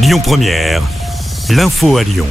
Lyon Première, l'info à Lyon.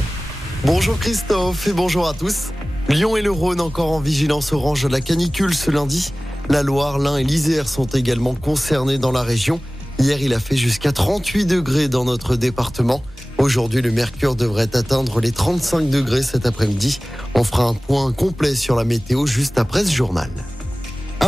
Bonjour Christophe et bonjour à tous. Lyon et le Rhône encore en vigilance orange à la canicule ce lundi. La Loire, l'Ain et l'Isère sont également concernés dans la région. Hier, il a fait jusqu'à 38 degrés dans notre département. Aujourd'hui, le mercure devrait atteindre les 35 degrés cet après-midi. On fera un point complet sur la météo juste après ce journal.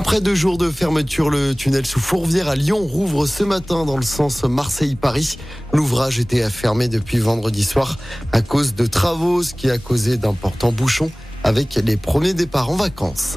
Après deux jours de fermeture, le tunnel sous Fourvière à Lyon rouvre ce matin dans le sens Marseille-Paris. L'ouvrage était fermé depuis vendredi soir à cause de travaux, ce qui a causé d'importants bouchons avec les premiers départs en vacances.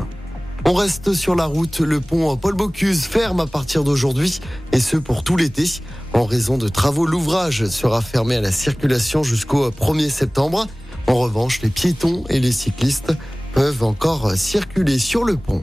On reste sur la route. Le pont Paul Bocuse ferme à partir d'aujourd'hui et ce pour tout l'été. En raison de travaux, l'ouvrage sera fermé à la circulation jusqu'au 1er septembre. En revanche, les piétons et les cyclistes peuvent encore circuler sur le pont.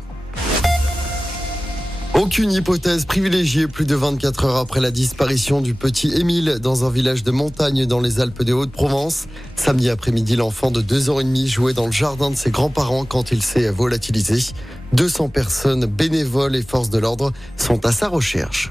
Aucune hypothèse privilégiée plus de 24 heures après la disparition du petit Émile dans un village de montagne dans les Alpes de Haute-Provence. Samedi après-midi, l'enfant de 2 ans et demi jouait dans le jardin de ses grands-parents quand il s'est volatilisé. 200 personnes bénévoles et forces de l'ordre sont à sa recherche.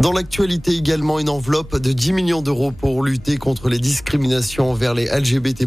Dans l'actualité également, une enveloppe de 10 millions d'euros pour lutter contre les discriminations envers les LGBT+.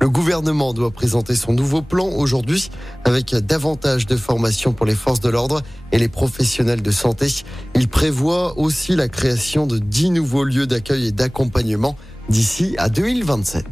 Le gouvernement doit présenter son nouveau plan aujourd'hui avec davantage de formation pour les forces de l'ordre et les professionnels de santé. Il prévoit aussi la création de 10 nouveaux lieux d'accueil et d'accompagnement d'ici à 2027.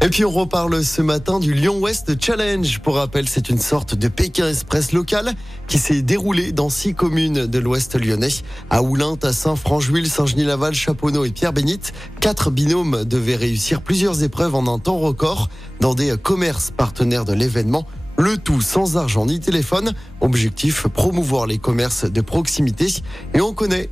Et puis on reparle ce matin du Lyon West Challenge. Pour rappel, c'est une sorte de Pékin Express local qui s'est déroulé dans six communes de l'Ouest lyonnais. À Oulin, à Saint-Francheville, Saint-Genis-Laval, Chaponneau et Pierre-Bénite. Quatre binômes devaient réussir plusieurs épreuves en un temps record dans des commerces partenaires de l'événement. Le tout sans argent ni téléphone. Objectif, promouvoir les commerces de proximité. Et on connaît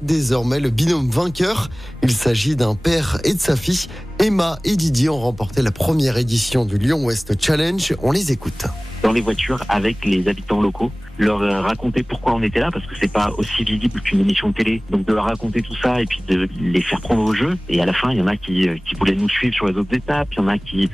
désormais le binôme vainqueur. Il s'agit d'un père et de sa fille. Emma et Didier ont remporté la première édition du Lyon West Challenge. On les écoute. Dans les voitures avec les habitants locaux, leur euh, raconter pourquoi on était là parce que c'est pas aussi visible qu'une émission de télé. Donc de leur raconter tout ça et puis de les faire prendre au jeu. Et à la fin, il y en a qui, euh, qui voulaient nous suivre sur les autres étapes. Il y en a qui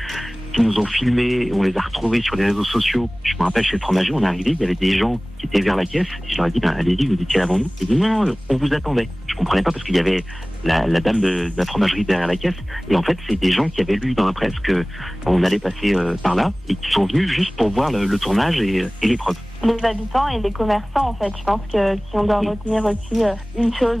qui nous ont filmés, on les a retrouvés sur les réseaux sociaux. Je me rappelle chez le fromager, on est arrivé, il y avait des gens qui étaient vers la caisse. Je leur ai dit, ben, allez-y, vous étiez avant nous. Ils dit, non, on vous attendait. Je comprenais pas parce qu'il y avait la, la dame de, de, la fromagerie derrière la caisse. Et en fait, c'est des gens qui avaient lu dans la presse que on allait passer euh, par là et qui sont venus juste pour voir le, le tournage et, et l'épreuve les habitants et les commerçants en fait. Je pense que si on doit retenir aussi euh, une chose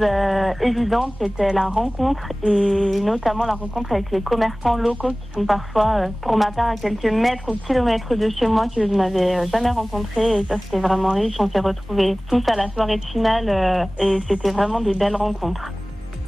euh, évidente, c'était la rencontre et notamment la rencontre avec les commerçants locaux qui sont parfois, euh, pour ma part, à quelques mètres ou kilomètres de chez moi que je n'avais jamais rencontré et ça c'était vraiment riche. On s'est retrouvés tous à la soirée de finale et c'était vraiment des belles rencontres.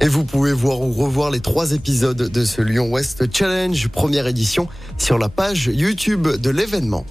Et vous pouvez voir ou revoir les trois épisodes de ce Lyon West Challenge, première édition, sur la page YouTube de l'événement.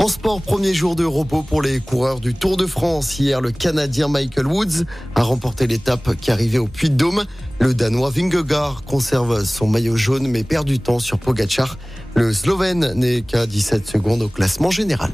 En sport, premier jour de repos pour les coureurs du Tour de France. Hier, le Canadien Michael Woods a remporté l'étape qui arrivait au Puy-de-Dôme. Le Danois Vingegaard conserve son maillot jaune mais perd du temps sur Pogacar. Le Slovène n'est qu'à 17 secondes au classement général.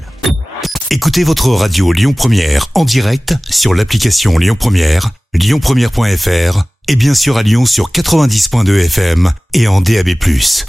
Écoutez votre radio Lyon Première en direct sur l'application Lyon Première, lyonpremière.fr et bien sûr à Lyon sur 90.2 FM et en DAB+.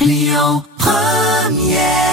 Lyon Première